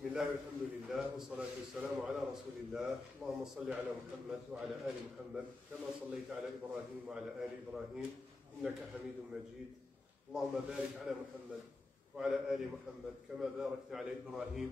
بسم الله والحمد لله والصلاة والسلام على رسول الله. اللهم صل على محمد وعلى آل محمد كما صليت على إبراهيم وعلى آل إبراهيم. إنك حميد مجيد. اللهم بارك على محمد وعلى آل محمد كما باركت على إبراهيم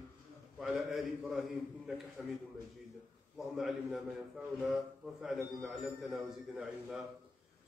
وعلى آل إبراهيم. إنك حميد مجيد. اللهم علمنا ما ينفعنا وانفعنا بما علمتنا وزدنا علما.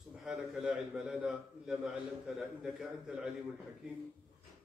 سبحانك لا علم لنا إلا ما علمتنا. إنك أنت العليم الحكيم.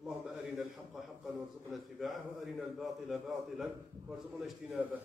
اللهم أرنا الحق حقا وارزقنا اتباعه وأرنا الباطل باطلا وارزقنا اجتنابه.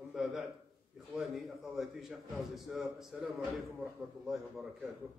أما بعد إخواني أخواتي sœurs السلام عليكم ورحمة الله وبركاته.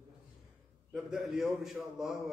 نبدأ اليوم إن شاء الله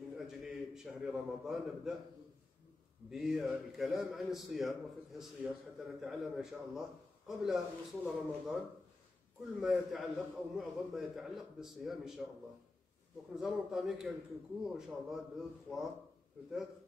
ومن أجل شهر رمضان نبدأ بالكلام عن الصيام وفقه الصيام حتى نتعلم إن شاء الله قبل وصول رمضان كل ما يتعلق أو معظم ما يتعلق بالصيام إن شاء الله. Donc nous allons entamer quelques cours, Inch'Allah, deux, trois, peut-être,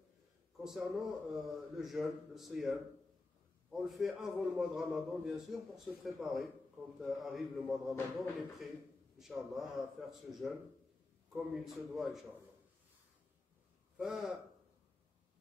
concernant euh, le jeûne, le siyam. On le fait avant le mois de Ramadan, bien sûr, pour se préparer. Quand euh, arrive le mois de Ramadan, on est prêt, Inch'Allah, à faire ce jeûne comme il se doit, Inch'Allah.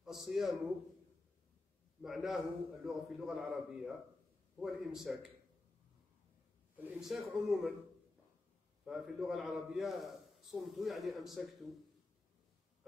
فالصيام معناه اللغة في اللغة العربية هو الإمساك الإمساك عموما ففي اللغة العربية صمت يعني أمسكت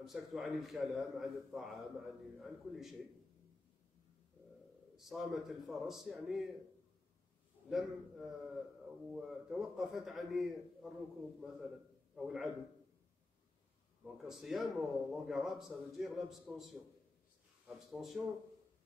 أمسكت عن الكلام عن الطعام عن عن كل شيء صامت الفرس يعني لم أو توقفت عن الركوب مثلا أو العدو Donc, الصيام en langue arabe, ça veut dire l'abstention. Abstention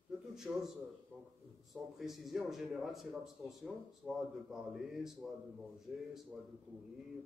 de toute chose. Donc, sans préciser, en général, c'est l'abstention, soit de parler, soit de manger, soit de courir.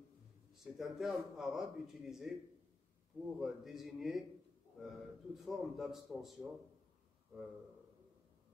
C'est un terme arabe utilisé pour désigner euh, toute forme d'abstention euh,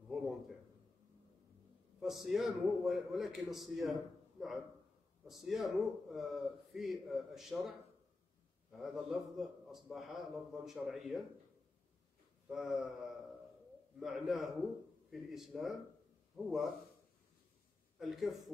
volontaire. فالصيام ولكن الصيام نعم. الصيام في الشرع. هذا اللفظ أصبح لفظا شرعيا. فمعناه في الإسلام هو الكف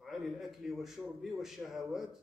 عن الأكل والشرب والشهوات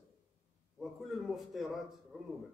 وكل المفطرات عموما.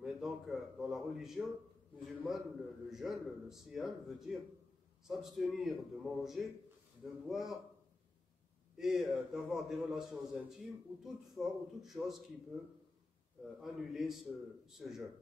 Mais donc, dans la religion musulmane, le, le jeûne, le, le siyam, veut dire s'abstenir de manger, de boire et euh, d'avoir des relations intimes ou toute forme ou toute chose qui peut euh, annuler ce, ce jeûne.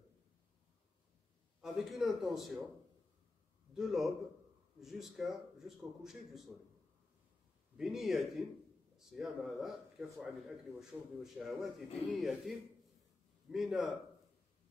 Avec une intention de l'aube jusqu'à jusqu'au coucher du soleil. بنية الصيام هذا الكف عن الأكل والشرب والشهوات بنية من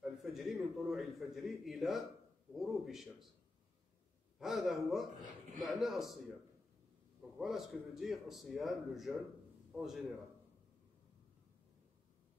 الفجر من طلوع الفجر إلى غروب الشمس هذا هو معنى الصيام Donc voilà ce que veut الصيام, le jeûne en général.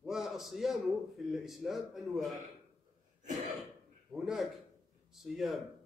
والصيام في الإسلام أنواع هناك صيام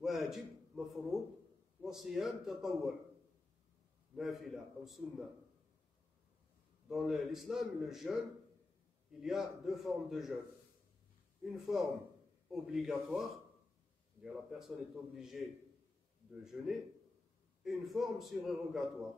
واجب مفروض وصيام تطوع نافلة أو سنة Dans l'islam, le jeûne, il y a deux formes de jeûne. Une forme obligatoire, c'est-à-dire la personne est obligée de jeûner, et une forme surérogatoire,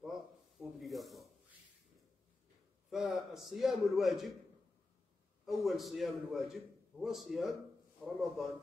pas obligatoire. فالصيام الواجب أول صيام الواجب هو صيام رمضان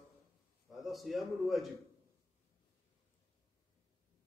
هذا صيام واجب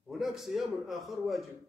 هناك صيام آخر واجب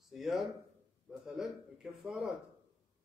صيام مثلا الكفارات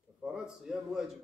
كفارات صيام واجب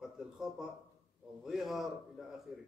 قتل الخطأ الظهر إلى آخره.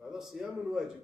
هذا صيام واجب.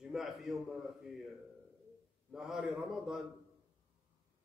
جماع في يوم في نهار رمضان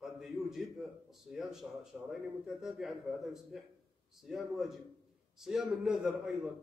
قد يوجب الصيام شهرين متتابعا فهذا يصبح صيام واجب. صيام النذر أيضا.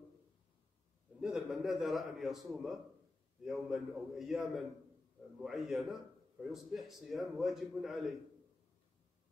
النذر من نذر أن يصوم يوما أو أياما معينة فيصبح صيام واجب عليه.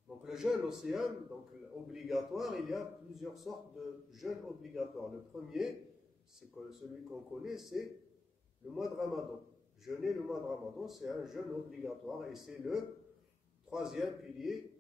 Donc le jeûne au siyam, donc obligatoire, il y a plusieurs sortes de jeûnes obligatoires. Le premier, c'est celui qu'on connaît, c'est le mois de Ramadan. Jeûner le mois de Ramadan, c'est un jeûne obligatoire et c'est le troisième pilier,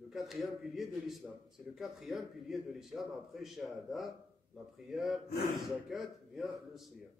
le quatrième pilier de l'islam. C'est le quatrième pilier de l'islam. Après Shahada, la prière, le zakat, vient le siyam.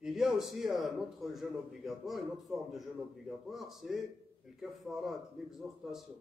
Il y a aussi un autre jeûne obligatoire, une autre forme de jeûne obligatoire, c'est le kaffarat, l'exhortation.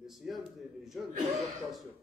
Les siyam, c'est les jeûnes d'exhortation.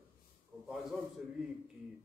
Comme par exemple celui qui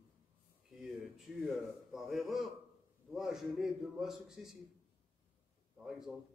qui tue par erreur doit jeûner deux mois successifs, par exemple.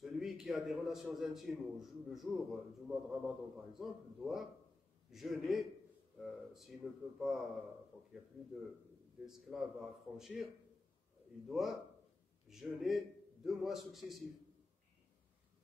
celui qui a des relations intimes le jour du mois de Ramadan, par exemple, doit jeûner s'il ne peut pas, donc il n'y a plus d'esclaves à franchir, il doit jeûner deux mois successifs.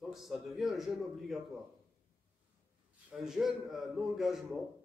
Donc ça devient un jeûne obligatoire. Un jeûne, un engagement,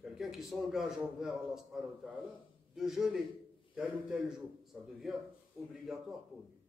quelqu'un qui s'engage envers Allah de jeûner tel ou tel jour, ça devient obligatoire pour lui.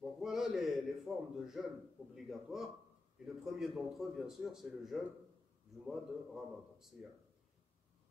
Donc voilà les, formes de jeûne obligatoires. Et le premier d'entre eux, bien sûr, c'est le jeûne du mois de Ramadan, Siyam.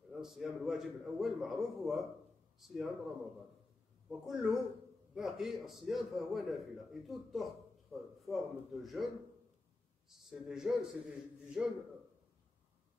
الصيام الواجب الأول معروف هو صيام رمضان وكل باقي الصيام فهو نافلة et toute autre forme de jeûne c'est des jeûnes c'est des, du jeûne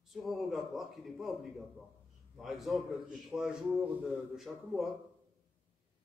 surrogatoire qui n'est pas obligatoire par exemple les trois jours de, de chaque mois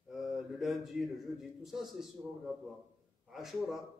euh, le lundi, le jeudi, tout ça c'est surrogatoire Ashura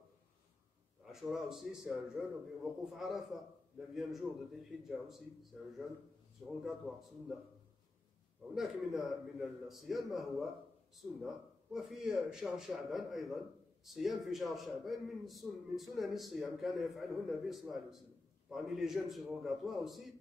Ashura aussi c'est un jeûne Waquf Arafa 9e jour de Dhul aussi c'est un jeûne surrogatoire سنة هناك من من الصيام ما هو سنة وفي شهر شعبان أيضا الصيام في شهر شعبان من من سنن الصيام كان يفعله النبي صلى الله عليه وسلم Parmi les jeûnes surrogatoires aussi,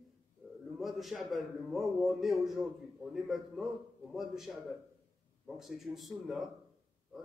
le mois de Sha'ban, le mois où on est aujourd'hui. On est maintenant au mois de Sha'ban. Donc c'est une sunna,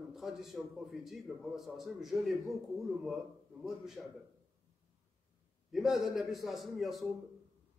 une tradition prophétique. Le prophète sallallahu alayhi wa sallam jeûnait beaucoup le mois, le mois de Sha'ban. لماذا النبي صلى الله عليه وسلم يصوم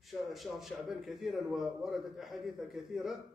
شهر شعبان كثيرا ووردت أحاديث كثيرة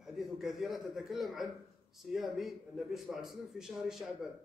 أحاديث كثيرة تتكلم عن صيام النبي صلى الله عليه وسلم في شهر شعبان.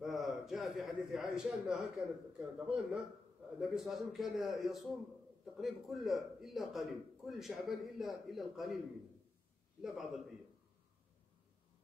فجاء في حديث عائشة أنها كانت كانت تقول أن النبي صلى الله عليه وسلم كان يصوم تقريبا كل إلا قليل كل شعبان إلا إلا القليل منه إلا بعض الأيام.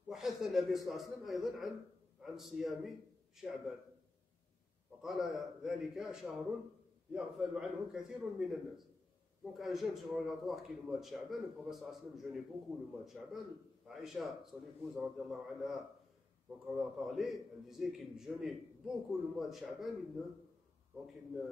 وحث النبي صلى الله عليه وسلم أيضا عن عن صيام شعبان. وقال ذلك شهر يغفل عنه كثير من الناس. Surrogatoire qui est le mois de Sha'ban, le professeur Aslam jeûnait beaucoup le mois de Sha'ban. Aïcha, son épouse, anha, donc on en a parlé, elle disait qu'il jeûnait beaucoup le mois de Sha'ban, il ne, donc il, ne,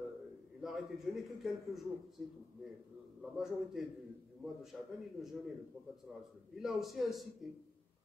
il a arrêté de jeûner que quelques jours, c'est tout. Mais la majorité du, du mois de Sha'ban, il le jeûnait, le prophète sallallahu. Il a aussi incité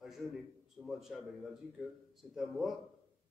à jeûner ce mois de Sha'ban. Il a dit que c'est un mois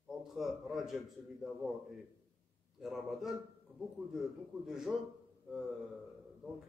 entre Rajab, celui d'avant, et, et Ramadan, que beaucoup de, beaucoup de gens euh, donc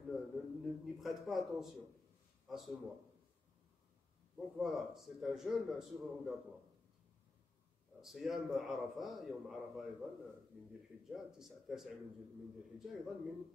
n'y prêtent pas attention à ce mois. Donc voilà, c'est un jeûne surrogatoire. صيام عرفة يوم عرفة أيضا من ذي الحجة التاسع من ذي الحجة أيضا من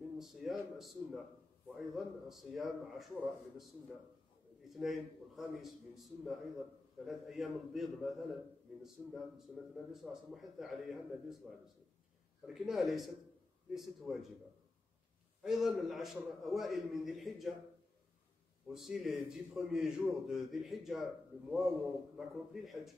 من صيام السنة وأيضا صيام عاشوراء من السنة الاثنين والخميس من السنة أيضا ثلاث أيام البيض مثلا من السنة من سنة النبي صلى الله عليه وسلم وحث عليها النبي صلى الله عليه وسلم ولكنها ليست ليست واجبة أيضا العشر أوائل من ذي الحجة aussi les dix premiers jours de Dhul Hijjah, le mois où on accomplit le Hajj.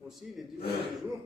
Aussi, les dix premiers jours,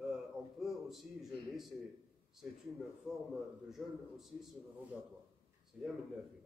euh, on peut aussi jeûner. C'est une forme de jeûne aussi surrogatoire. C'est يوم النافلة.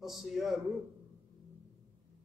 فالصيام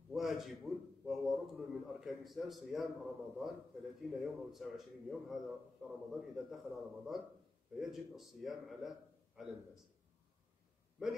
واجب وهو ركن من أركان الإسلام صيام رمضان 30 يوم أو 29 يوم هذا رمضان إذا دخل رمضان فيجب الصيام على على الناس من الذي يجب عليه الصيام Donc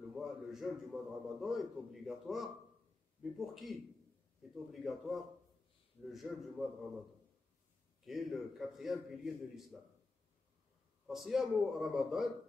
le, mois, le jeûne du mois de Ramadan est obligatoire, mais pour qui est obligatoire le jeûne du mois de Ramadan, qui est le quatrième pilier de l'islam فصيام رمضان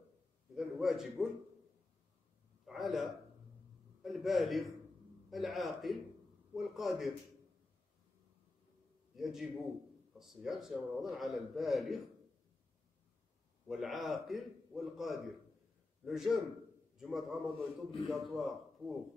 إذا واجب على البالغ العاقل والقادر يجب الصيام صيام رمضان على البالغ Le jeûne du mois de Ramadan est obligatoire pour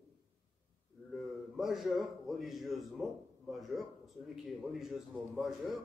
le majeur religieusement, majeur, pour celui qui est religieusement majeur,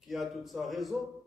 qui a toute sa raison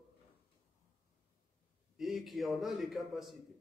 et qui en a les capacités.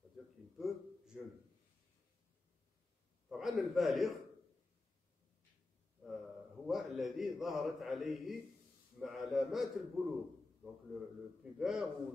C'est-à-dire qu'il peut jeûner. طبعا البالغ هو الذي ظهرت عليه علامات البلوغ donc le, le ou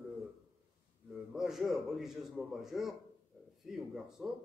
le, majeur, religieusement majeur, euh, fille ou garçon,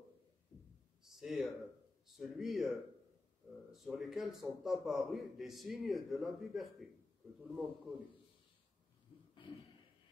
c'est euh, celui euh, sur lequel sont apparus les signes de la puberté, que tout le monde connaît.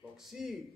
Donc si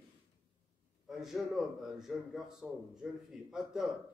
un jeune homme, un jeune garçon, une jeune fille atteint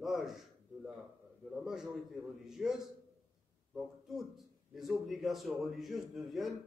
l'âge de la, de la majorité religieuse, donc toutes les obligations religieuses deviennent,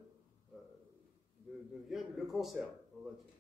deviennent le concernent, on va dire.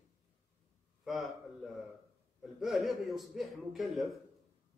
فالبالغ يصبح مكلف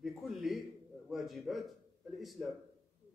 بكل واجبات الإسلام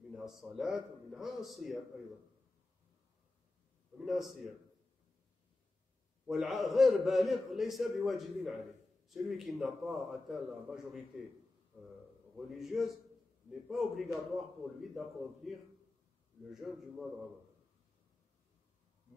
منها الصلاة ومنها الصيام أيضا ومنها الصيام والغير بالغ ليس بواجب عليه celui qui n'a pas atteint la majorité euh, religieuse n'est pas obligatoire pour lui d'accomplir le jeûne du mois de Ramadan.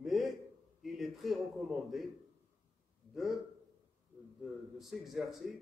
Mais il est très recommandé de, de, s'exercer.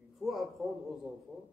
Il faut apprendre aux enfants,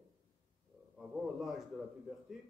euh, avant l'âge de la puberté,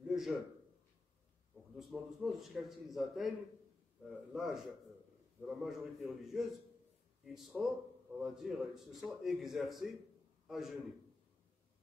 le jeûne. Donc doucement, doucement, jusqu'à ce qu'ils atteignent euh, l'âge euh, de la majorité religieuse, ils seront, on va dire, ils se sont exercés à jeûner.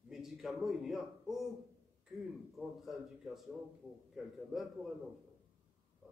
Médicalement, il n'y a aucune contre-indication pour quelqu'un, même pour un enfant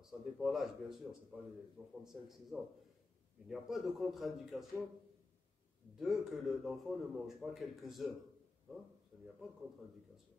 ça dépend l'âge, bien sûr, ce n'est pas les enfants de 5-6 ans. Il n'y a pas de contre-indication de que l'enfant ne mange pas quelques heures. Hein? Il n'y a pas de contre-indication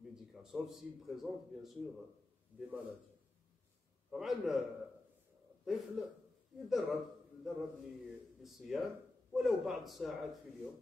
médicale, sauf s'il présente, bien sûr, des maladies. طبعا الطفل يدرب يدرب للصيام ولو بعض الساعات في اليوم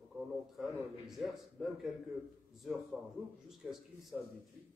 donc on entraîne, on exerce, même quelques heures par jour, jusqu'à ce qu'il s'habitue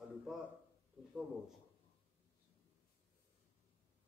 à ne pas tout le temps manger.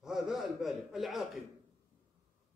هذا البالغ العاقل.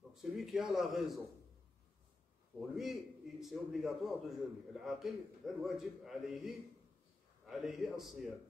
Donc celui qui a la raison. Pour lui c'est obligatoire de jeûner. العاقل إذن واجب عليه عليه الصيام.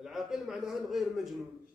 العاقل معناها الغير مجنون.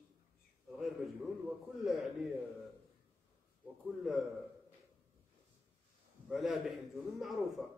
الغير مجنون وكل يعني وكل ملامح الجنون معروفة.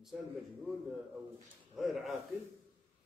إنسان مجنون أو غير عاقل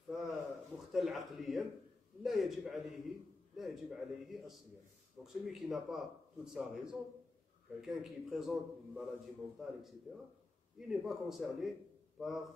فمختل عقليا لا يجب عليه لا يجب عليه الصيام Donc celui qui n'a pas toute sa raison, quelqu'un qui présente une maladie mentale, etc., il n'est pas concerné par,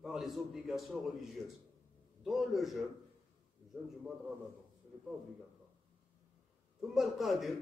par les obligations religieuses. Dans le jeûne, le jeûne du mois de Ramadan, ce n'est pas obligatoire. ثم القادر,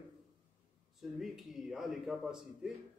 celui qui a les capacités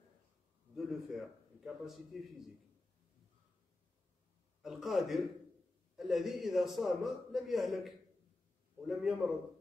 de le faire, une capacité physique. القادر الذي إذا صام لم يهلك ولم يمرض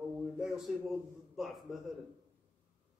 أو لا يصيبه الضعف مثلا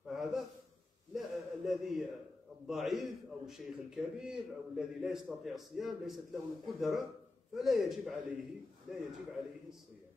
فهذا لا الذي الضعيف أو الشيخ الكبير أو الذي لا يستطيع الصيام ليست له القدرة فلا يجب عليه لا يجب عليه الصيام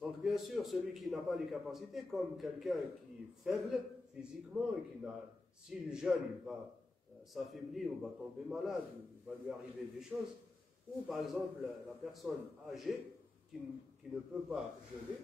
Donc bien sûr, celui qui n'a pas les capacités, comme quelqu'un qui est faible physiquement et qui n'a Si le jeune il va euh, s'affaiblir ou va tomber malade, ou il va lui arriver des choses, ou par exemple la, personne âgée qui, qui, ne peut pas jeûner,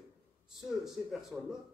ce, ces personnes-là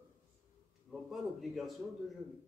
n'ont pas l'obligation de jeûner.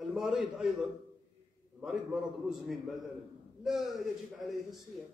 المريض أيضا المريض مرض مزمن مثلا لا يجب عليه الصيام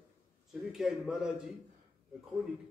celui qui a une maladie chronique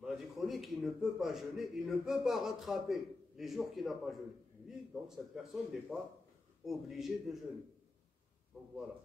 maladie chronique il ne peut pas jeûner il ne peut pas rattraper les jours qu'il n'a pas jeûné donc cette personne n'est pas obligée de jeûner. Donc voilà.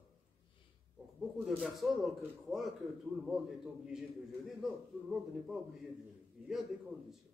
Beaucoup de personnes croient que tout le monde est obligé de jeûner. Non, tout le monde n'est pas obligé de jeûner. Il y a des conditions.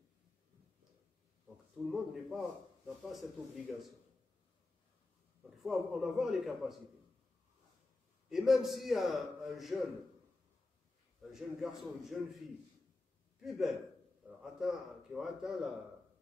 Donc tout le monde n'a pas, pas cette obligation. Donc il faut en avoir les capacités. Et même si un, un jeune, un jeune garçon, une jeune fille, pubère, atteint, qui ont atteint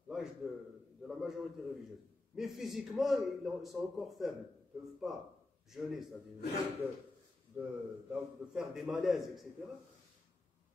l'âge de, de la majorité religieuse, mais physiquement, ils sont encore faibles. Ne peuvent pas jeûner, c'est-à-dire de, de, faire des malaises, etc.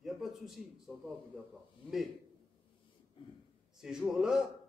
Il n'y a pas de souci, ils ne sont pas obligatoires. Mais ces jours-là,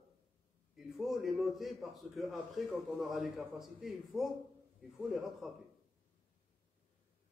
il faut les noter parce que après, quand on aura les capacités, il faut, il faut les rattraper.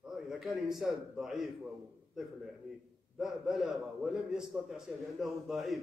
إذا كان إنسان ضعيف أو طفل يعني بلغ ولم يستطع لأنه ضعيف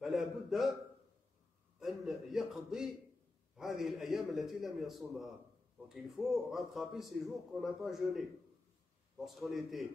فلا بد أن يقضي هذه الأيام التي لم يصومها Donc il faut rattraper ces jours qu'on n'a pas jeûné. Lorsqu'on était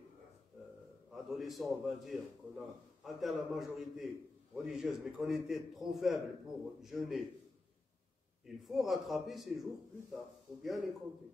euh, adolescent, on va dire, qu'on a atteint la majorité religieuse, mais qu'on était trop faible pour jeûner, il faut rattraper ces jours plus tard, il faut bien les compter.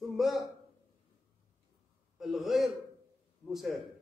ثم الغير مسافر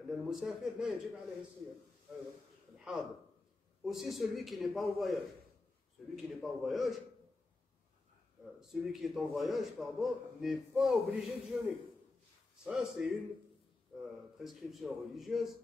أن المسافر لا يجب عليه الصيام أيضا الحاضر aussi celui qui n'est pas en voyage celui qui n'est pas en voyage euh, celui qui est en voyage pardon n'est pas obligé de jeûner ça c'est une euh, prescription religieuse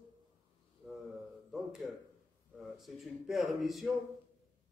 euh, donc euh, c'est une permission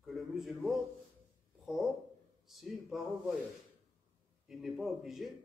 que le musulman prend s'il part en voyage il n'est pas obligé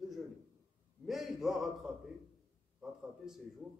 de jeûner mais il doit rattraper rattraper ses jours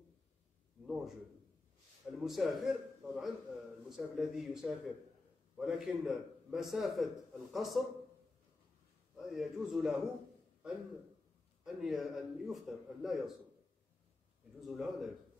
non jeûnés المسافر طبعا المسافر الذي يسافر ولكن مسافة القصر يجوز له أن أن أن يفطر أن لا يصوم يجوز له أن لا يصوم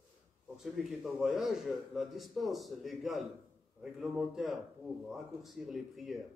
Donc celui qui est en voyage, la distance légale, réglementaire pour raccourcir les prières,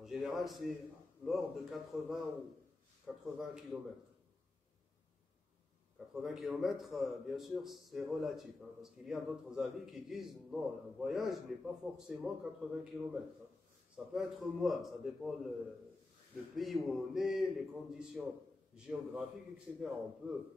en général c'est l'ordre de 80 ou 80 km. 80 km, euh, bien sûr, c'est relatif, hein, parce qu'il y a d'autres avis qui disent non, un voyage n'est pas forcément 80 km. Hein. Ça peut être moins, ça dépend le, le, pays où on est, les conditions géographiques, etc. On peut,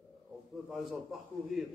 euh, on peut par exemple parcourir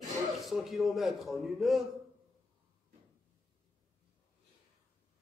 100 km en une heure,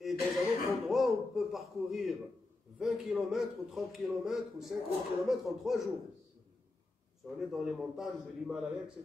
et dans un autre endroit, on peut parcourir 20 km ou 30 km ou 50 km en trois jours on est dans les montagnes de l'Himalaya, etc.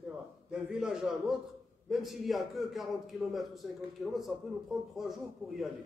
D'un village à un autre, même s'il n'y a que 40 km ou 50 km, ça peut nous prendre trois jours pour y aller.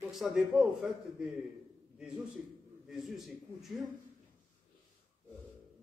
Donc ça dépend en fait des, des, us, des us et coutumes, euh,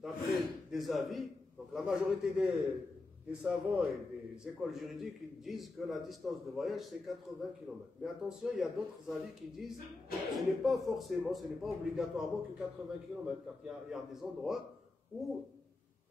d'après des avis. Donc la majorité des, des, savants et des écoles juridiques disent que la distance de voyage c'est 80 km. Mais attention, il y a d'autres avis qui disent que ce n'est pas forcément, ce n'est pas obligatoirement que 80 km, car il y a, il y a des endroits où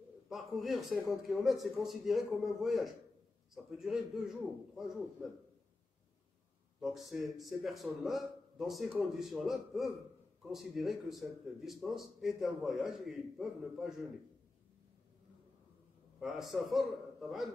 euh, parcourir 50 km, c'est considéré comme un voyage. Ça peut durer deux jours, trois jours même. Donc ces, ces personnes-là, dans ces conditions-là, peuvent considérer que cette distance est un voyage et ils peuvent ne pas jeûner. فالسفر طبعا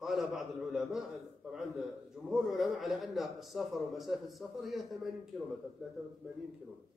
قال بعض العلماء طبعا جمهور العلماء على ان السفر ومسافه السفر هي 80 كيلومتر 83 كيلومتر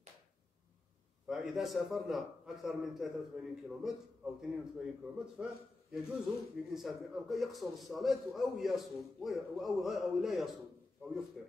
فإذا سافرنا أكثر من 83 كيلومتر أو 82 كيلومتر فيجوز للإنسان أن يقصر الصلاة أو يصوم أو أو لا يصوم أو يفطر.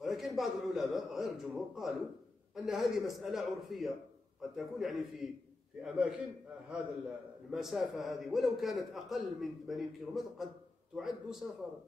ولكن بعض العلماء غير الجمهور قالوا أن هذه مسألة عرفية. قد تكون يعني في في أماكن هذا المسافة هذه ولو كانت أقل من 80 كيلومتر قد تعد سفرا.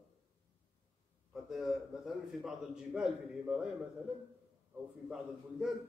قد مثلا في بعض الجبال في الهيمالايا مثلا أو في بعض البلدان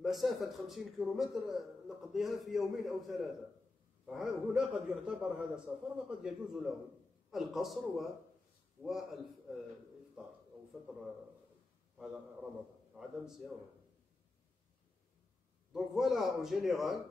مسافة 50 كيلومتر نقضيها في يومين أو ثلاثة. فهنا قد يعتبر هذا سفر وقد يجوز له القصر والإفطار أو فطر هذا رمضان عدم صيام Donc voilà en général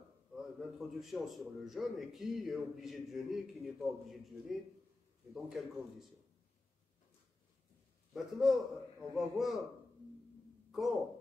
une introduction sur le jeûne et qui est obligé de jeûner, qui n'est pas obligé de jeûner et dans quelles conditions. Maintenant, on va voir quand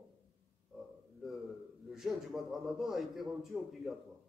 le, le jeûne du mois de Ramadan a été rendu obligatoire.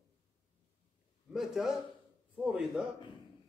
متى فرض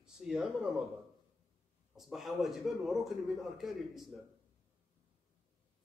صيام رمضان أصبح واجبا وركن من أركان الإسلام.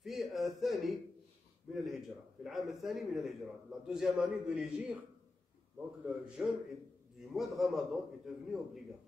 في الثاني من الهجرة في العام الثاني من الهجرة. La deuxième année de l'Hégire donc le jeûne du mois de Ramadan est devenu obligatoire.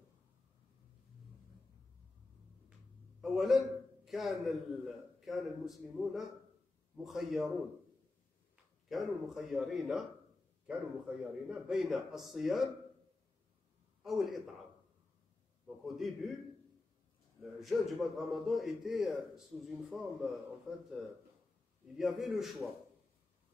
أولا كان كان المسلمون مخيرون. كانوا مخيرين كانوا مخيرين بين الصيام أو الإطعام. Donc au début, le jeûne du mois de Ramadan était euh, sous une forme, euh, en fait, euh, il y avait le choix.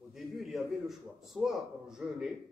Au début, il y avait le choix. Soit on jeûnait,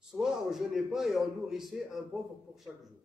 soit on jeûnait pas et on nourrissait un pauvre pour chaque jour.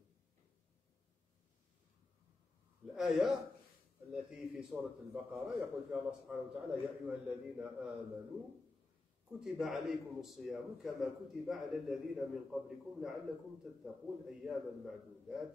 L'aya التي في سورة البقرة يقول فيها الله سبحانه وتعالى يا أيها الذين آمنوا كتب عليكم الصيام كما كتب على الذين من قبلكم لعلكم تتقون أياما معدودات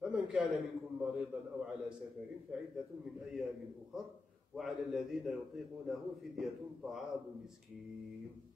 فمن كان منكم مريضا أو على سفر فعدة من أيام أخر وعلى الذين يطيقونه فدية طعام مسكين.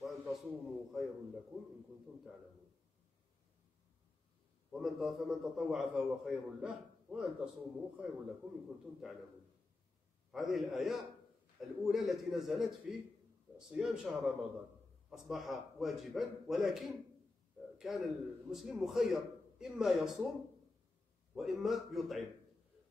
وأن تصوموا خير لكم إن كنتم تعلمون. ومن فمن تطوع فهو خير له وأن تصوموا خير لكم إن كنتم تعلمون. هذه الآية الأولى التي نزلت في صيام شهر رمضان. أصبح واجبا ولكن كان المسلم مخير.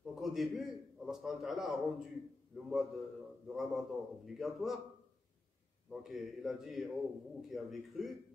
Donc au début, Allah a rendu le mois de, Ramadan obligatoire. Donc il a dit, oh vous qui avez cru,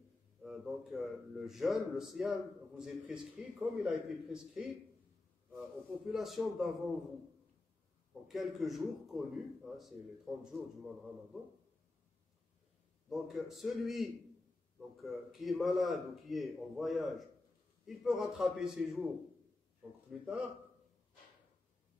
euh, donc euh, le jeûne, le siam vous est prescrit comme il a été prescrit euh, aux populations d'avant vous. En quelques jours connus, hein, c'est les 30 jours du mois de Ramadan. Donc celui donc, qui est malade ou qui est en voyage il peut rattraper ses jours donc, plus tard.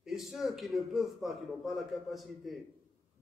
Et ceux qui ne peuvent pas, qui n'ont pas la capacité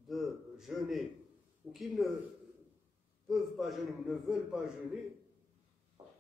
de jeûner, ou qui ne peuvent pas jeûner, ou ne veulent pas jeûner,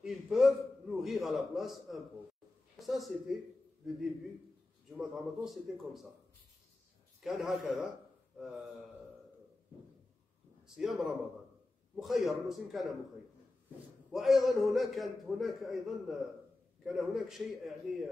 ils peuvent nourrir à la place un pauvre. Ça, c'était le début du mois de Ramadan, c'était comme ça. كان هكذا صيام رمضان مخير المسلم كان مخير وايضا هناك كانت هناك ايضا كان هناك شيء يعني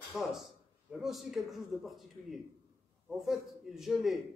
خاص il y avait aussi quelque chose de particulier. En fait, ils jeûnaient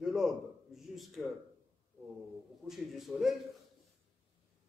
de l'aube jusqu'au coucher du soleil,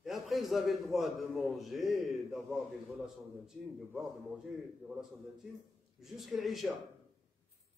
et après ils avaient le droit de manger, d'avoir des relations intimes, de boire, de manger des relations intimes, jusqu'à l'Isha.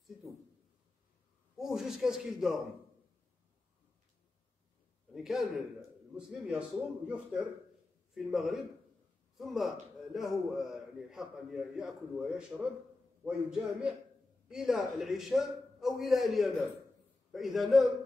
C'est tout. Ou jusqu'à ce qu'ils dorment. المسلم يصوم يفطر في المغرب ثم له يعني الحق أن يأكل ويشرب ويجامع إلى العشاء أو إلى أن ينام فإذا نام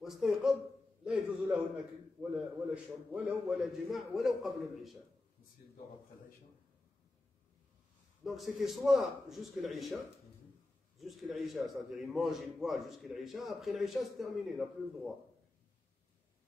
واستيقظ لا يجوز له الأكل ولا ولا الشرب ولو ولا الجماع ولو قبل العشاء Donc c'était soit jusqu'à l'Aïcha, jusqu'à l'Aïcha, c'est-à-dire il mange, il boit jusqu'à l'Aïcha, après l'Aïcha c'est terminé, il n'a plus le droit.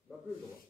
Il n'a plus le droit.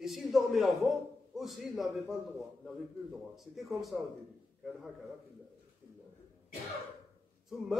Et s'il dormait avant, aussi il n'avait pas le droit, il n'avait plus le droit. C'était comme ça au début. ثم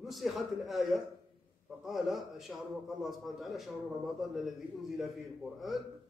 نسخت الآية فقال شهر قال الله سبحانه وتعالى شهر رمضان الذي أنزل فيه القرآن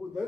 هدى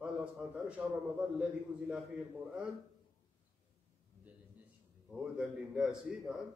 قال الله سبحانه وتعالى شهر رمضان الذي أنزل فيه القرآن هدى للناس نعم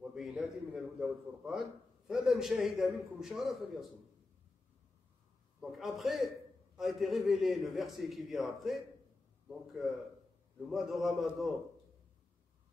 وبينات من الهدى والفرقان فمن شهد منكم شهرا فليصوم Donc après a été révélé le verset qui vient après, donc euh, le mois de Ramadan,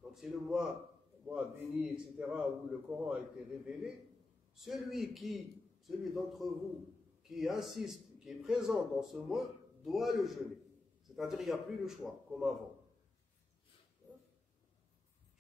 donc c'est le mois, mois béni, etc., où le Coran a été révélé. Celui qui, celui d'entre vous qui assiste, qui est présent dans ce mois, doit le jeûner. C'est-à-dire, il n'y a plus le choix, comme avant.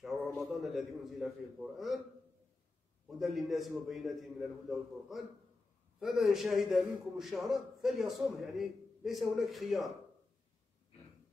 Ramadan, فمن شهد منكم الشهر فليصم يعني ليس هناك خيار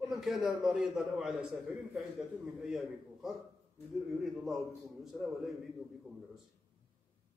ومن كان مريضا أو على سفر فعدة من أيام أخر يريد الله بكم اليسر ولا يريد بكم العسر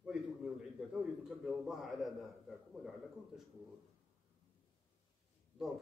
ولتكملوا العدة ولتكبروا الله على ما هداكم ولعلكم تشكرون Donc,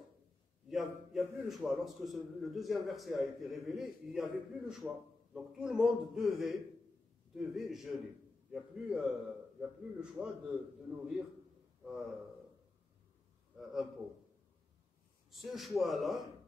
il n'y a, a, plus le choix. Lorsque ce, le deuxième verset a été révélé, il n'y avait plus le choix. Donc tout le monde devait, devait jeûner. Il n'y a, plus, euh, il a plus le choix de, de nourrir euh, un pauvre. Ce choix-là,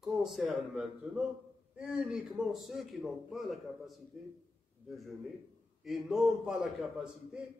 concerne maintenant uniquement ceux qui n'ont pas la capacité de jeûner et n'ont pas la capacité,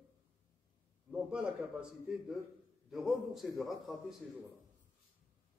n'ont pas la capacité de, de rembourser, de rattraper ces jours-là.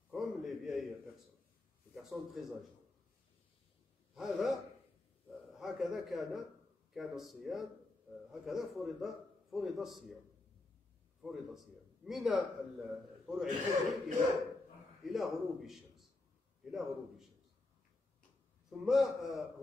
Comme les vieilles personnes, les personnes très âgées. هذا هكذا كان كان الصيام هكذا فرض فرض الصيام فرض الصيام من طلوع الفجر إلى إلى غروب الشمس إلى غروب الشمس. ثم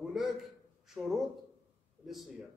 هناك شروط للصيام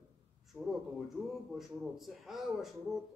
شروط وجوب وشروط صحة وشروط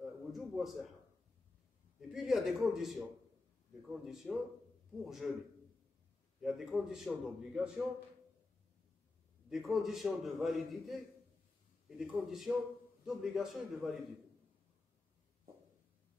وجوب وصحة. Et puis il y a des conditions, des conditions pour jeûner. Il y a des conditions d'obligation, des conditions de validité et des conditions d'obligation et de validité.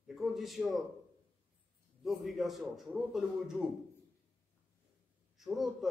Les conditions d'obligation, شروط الوجوب شروط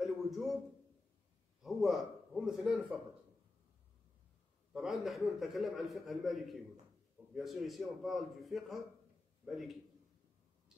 الوجوب هو هم اثنان فقط طبعا نحن نتكلم عن الفقه المالكي هنا donc bien sûr ici on parle du fiqh maliki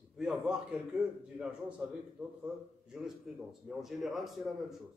il peut y avoir quelques divergences avec d'autres jurisprudences mais en général c'est la même chose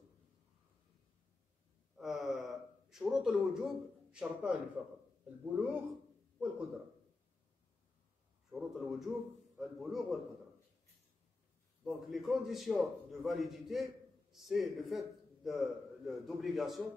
شروط الوجوب شرطان فقط البلوغ والقدرة شروط الوجوب البلوغ والقدرة Donc les conditions de validité, c'est le fait d'obligation,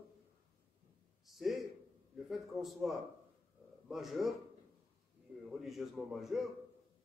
c'est le fait qu'on soit euh, majeur, religieusement majeur,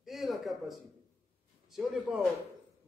et la capacité. Si on n'est pas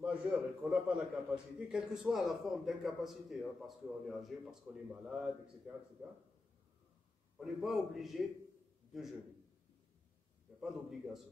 majeur et qu'on n'a pas la capacité, quelle que soit la forme d'incapacité, hein, parce qu'on est âgé, parce qu'on est malade, etc., etc., on n'est pas obligé de jeûner. Il n'y a pas d'obligation.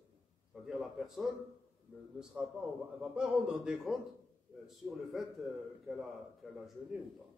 C'est-à-dire la personne ne, sera pas, elle ne va pas rendre des comptes euh, sur le fait euh, qu'elle a, qu'elle a jeûné ou pas.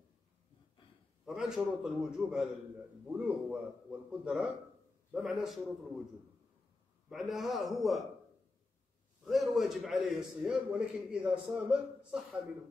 طبعا شروط الوجوب على البلوغ والقدرة ما معنى شروط الوجوب؟ معناها هو غير واجب عليه الصيام ولكن إذا صام صح منه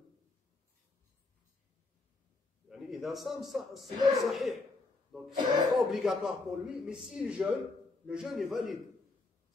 يعني إذا صام الصيام صحيح donc ce n'est pas obligatoire pour lui mais s'il jeûne le jeûne est valide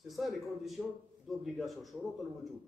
c'est ça les conditions d'obligation شروط الوجوب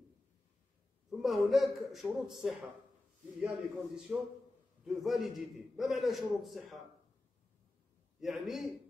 ثم هناك شروط الصحة il y a les conditions de validité ما معنى شروط الصحة يعني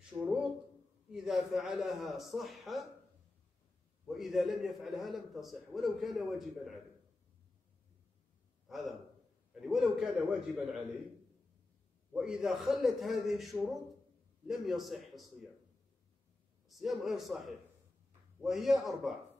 شروط إذا فعلها صح وإذا لم يفعلها لم تصح ولو كان واجبا عليه. هذا هو. يعني ولو كان واجبا عليه وإذا خلت هذه الشروط لم يصح الصيام. الصيام غير صحيح. وهي أربعة.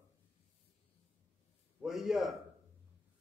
وهي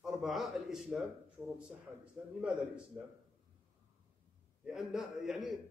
أربعة الإسلام شروط صحة الإسلام. لماذا الإسلام؟ لأن يعني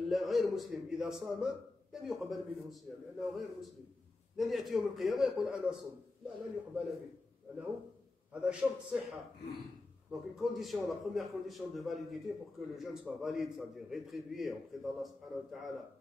غير مسلم إذا صام لم يقبل منه الصيام لأنه غير مسلم. لن يأتي يوم القيامة يقول أنا صمت لا لن يقبل منه لأنه هذا شرط صحة Donc une condition, la première condition de validité pour que le jeûne soit valide, c'est-à-dire rétribué auprès d'Allah subhanahu wa ta'ala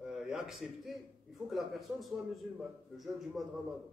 euh, et accepté, il faut que la personne soit musulmane, le jeûne du mois de Ramadan.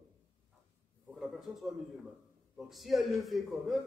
Il faut que la personne soit musulmane. Donc si elle le fait quand même,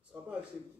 ce ne sera pas accepté.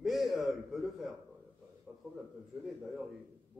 Mais euh, il peut le faire, il n'y a pas, de problème, il peut jeûner. D'ailleurs,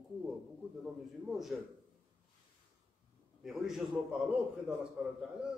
beaucoup, beaucoup de non-musulmans jeûnent. Mais religieusement parlant, auprès d'Allah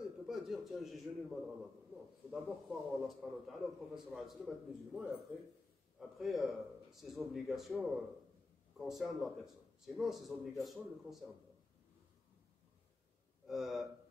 il ne peut pas dire tiens, j'ai jeûné le mois de Ramadan. Non, il faut d'abord croire en Allah, au professeur être musulman, et après, après euh, ses obligations euh, concernent la personne. Sinon, ses obligations ne le concernent pas.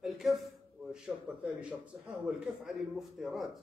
الكف والشرط الثاني شرط صحة هو الكف عن المفترات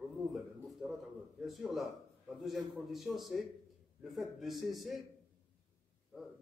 عموما المفترات عموما bien sûr là la deuxième condition, c'est le fait de cesser hein,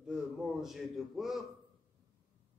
de manger, de boire,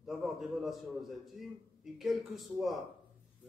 d'avoir des relations intimes, et quel que soit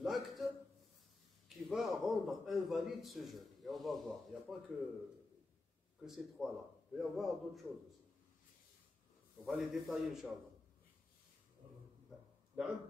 l'acte qui va rendre invalide ce jeûne. Et on va voir, il n'y a pas que, que ces trois-là. Il peut y avoir d'autres choses aussi. On va les détailler, Inch'Allah. نعم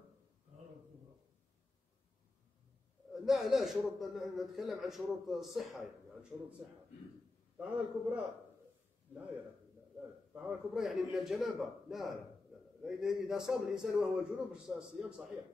لا لا شروط نتكلم عن شروط الصحة يعني عن شروط صحة الطهارة الكبرى لا يا أخي لا لا الطهارة الكبرى يعني من الجنابة لا لا لا إذا صام الإنسان وهو جنوب الصيام صحيح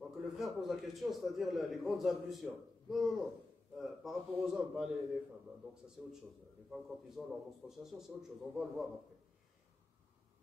Donc le frère pose la question, c'est-à-dire les grandes ablutions. Non, non, non. Euh, par rapport aux hommes, pas les, les femmes. Hein. Donc ça c'est autre chose. Les femmes quand ils ont leur menstruation, c'est autre chose. On va le voir après.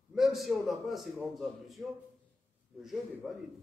Même si on n'a pas ces grandes ablutions, le jeûne est valide.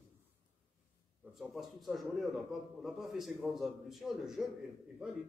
Même si on passe toute sa journée, on n'a pas, pas fait ces grandes ablutions, le jeûne est, est valide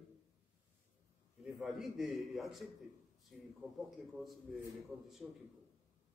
il est valide et, accepté s'il comporte les, conditions qu'il faut.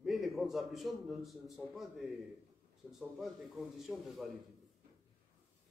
Mais les grandes ablutions, ne sont pas des, conditions de validité.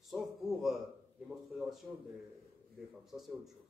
Sauf pour euh, les menstruations des, femmes. Ça, c'est autre chose.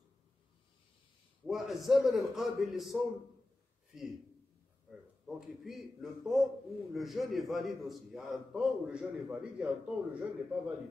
Donc, et puis, le temps où le jeûne est valide aussi. Il y a un temps où le jeûne est valide, il y a un temps où le jeûne n'est pas valide.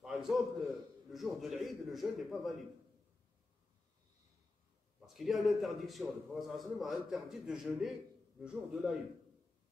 Par exemple, le jour de l'Eid, le jeûne n'est pas valide. Parce qu'il y a une interdiction. Le prophète a interdit de jeûner le jour de l'Aïd,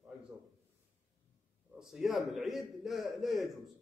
par exemple. صيام العيد لا لا يجوز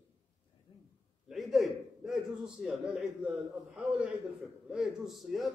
العيدين لا يجوز الصيام لا العيد الاضحى ولا عيد الفطر لا يجوز الصيام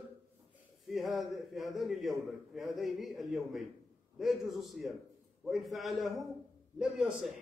في هذا في هذان اليومين في هذين اليومين لا يجوز الصيام وان فعله لم يصح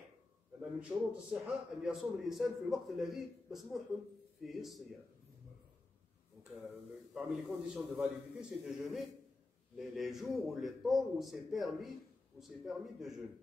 لأن من شروط الصحه ان يصوم الانسان في الوقت الذي مسموح فيه الصيام parmi les conditions de validité, c'est de jeûner les, jours ou les temps où c'est permis, où c'est permis de jeûner.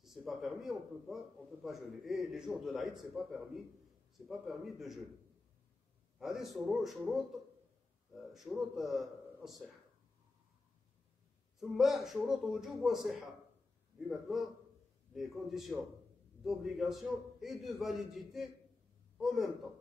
Si c'est pas permis, on peut pas, on peut pas jeûner. Et les jours de l'Aïd, c'est pas permis, c'est pas permis de jeûner. هذه شروط شروط الصحة ثم شروط وجوب وصحة maintenant les conditions d'obligation et de validité en même temps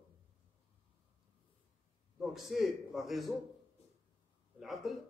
donc c'est la raison العقل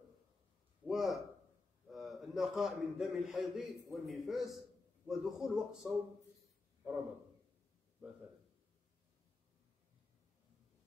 والنقاء من دم الحيض والنفاس ودخول وقت صوم رمضان مثلا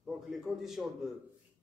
donc les conditions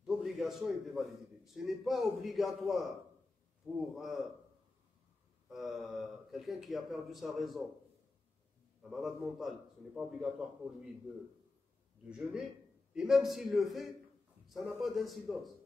d'obligation et de validité ce n'est pas obligatoire pour quelqu'un qui a perdu sa raison un malade mental ce n'est pas obligatoire pour lui de, de jeûner et même s'il le fait ça n'a pas d'incidence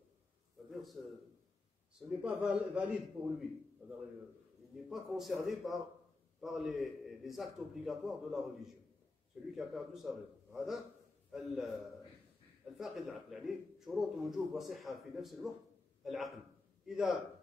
c'est-à-dire ce n'est pas valide pour lui. Il n'est pas concerné par, par les, les, actes obligatoires de la religion. Celui qui a perdu sa raison. هذا الفاقد العقل يعني شروط وجوب وصحة في نفس الوقت العقل إذا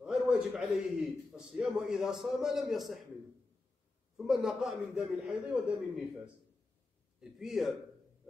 غير واجب عليه الصيام وإذا صام لم يصح منه ثم النقاء من دم الحيض ودم النفاس et puis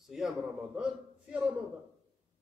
صيام رمضان في رمضان.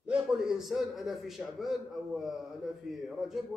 لا يقول الإنسان أنا في شعبان أو أنا في رجب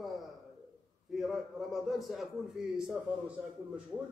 في رمضان سأكون في سفر وسأكون مشغول.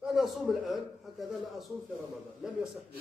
فأنا أصوم الآن هكذا لا أصوم في رمضان لم يصح لي.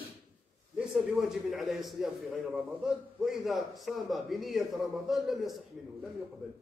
ليس بواجب عليه الصيام في غير رمضان وإذا صام بنية رمضان لم يصح منه لم يقبل.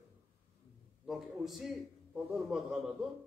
Donc aussi, pendant le mois de Ramadan,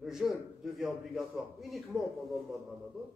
le jeûne devient obligatoire uniquement pendant le mois de Ramadan.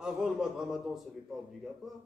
Avant le mois de Ramadan, ce n'est pas obligatoire.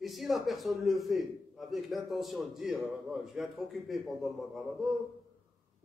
Et si la personne le fait avec l'intention de dire, je vais être occupé pendant le mois de Ramadan,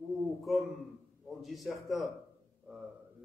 ou comme on dit certains,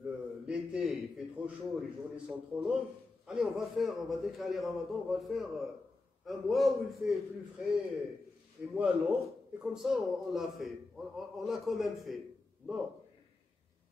euh, l'été il fait trop chaud, les journées sont trop longues, allez on va faire, on va décaler Ramadan, on va faire euh, un mois où il fait plus frais et moins long, et comme ça on, l'a fait, on, l'a quand même fait. Non.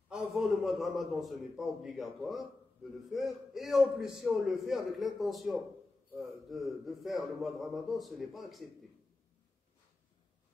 Avant le mois de Ramadan, ce n'est pas obligatoire de le faire, et en plus si on le fait avec l'intention euh, de, faire le mois de Ramadan, ce n'est pas accepté.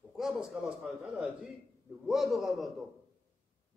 Pourquoi? Parce qu'Allah a dit le mois de Ramadan,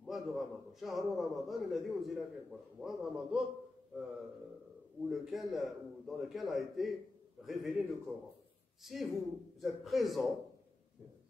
mois de Ramadan, Shahru Ramadan, il a dit mois de Ramadan, euh, lequel, dans lequel a été révélé le Coran. Si vous, êtes présent,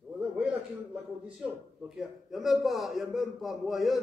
vous voyez la, condition. Donc il n'y a, a même pas moyen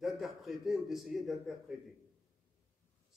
d'interpréter ou d'essayer d'interpréter.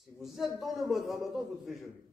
Si vous êtes dans le mois de Ramadan, vous devez jeûner.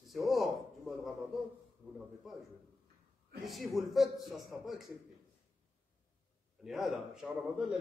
Si c'est hors du mois de Ramadan, vous n'avez pas à jeûner. Et si vous le faites, ça ne sera pas accepté. رمضان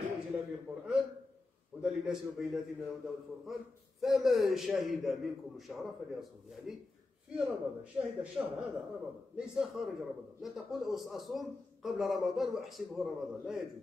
فمن شهد منكم الشهر فليصوم يعني في رمضان شهد الشهر هذا رمضان ليس خارج رمضان لا تقول اصوم قبل رمضان واحسبه رمضان لا يجوز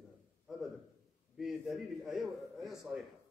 هذا ابدا بدليل الايه إيه صريحه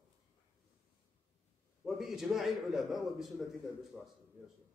وباجماع العلماء وبسنه النبي صلى الله عليه وسلم bien sûr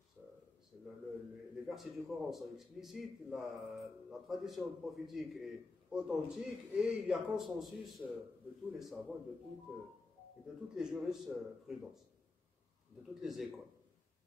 les versets du Coran sont explicites, la, la tradition prophétique est authentique et il y a consensus euh, de tous les savants et de toutes, euh, et de toutes les jurisprudences, de toutes les écoles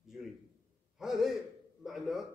juridiques. هذا معنى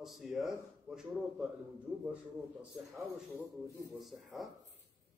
الصيام وشروط الوجوب وشروط الصحة وشروط الوجوب والصحة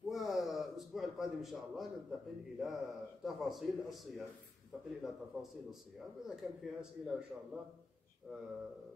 والأسبوع القادم إن شاء الله ننتقل إلى تفاصيل الصيام ننتقل إلى تفاصيل الصيام إذا كان فيها أسئلة إن شاء الله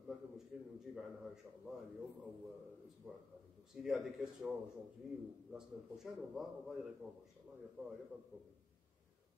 ما في مشكلة نجيب عنها إن شاء الله اليوم أو الأسبوع القادم S'il y a des questions aujourd'hui ou la semaine prochaine, on va, on va y répondre, Inch'Allah, il n'y a, pas, a pas de problème.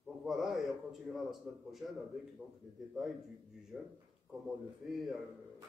Donc voilà, et on continuera la semaine prochaine avec donc, les détails du, du jeûne, comment on le fait, euh,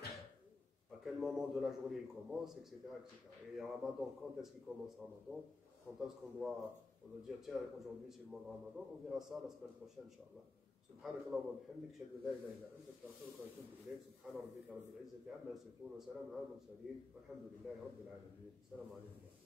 à quel moment de la journée il commence, etc. etc. Et Ramadan, quand est-ce qu'il commence Ramadan Quand est-ce qu'on doit, on doit dire, tiens, aujourd'hui c'est le mois de Ramadan On verra ça la semaine prochaine, Inch'Allah. سبحانك اللهم وبحمدك أشهد أن لا إله إلا أنت أستغفرك وأتوب إليك. سبحان ربك رب العزة عما يصفون وسلام على المرسلين والحمد لله رب العالمين. السلام عليكم.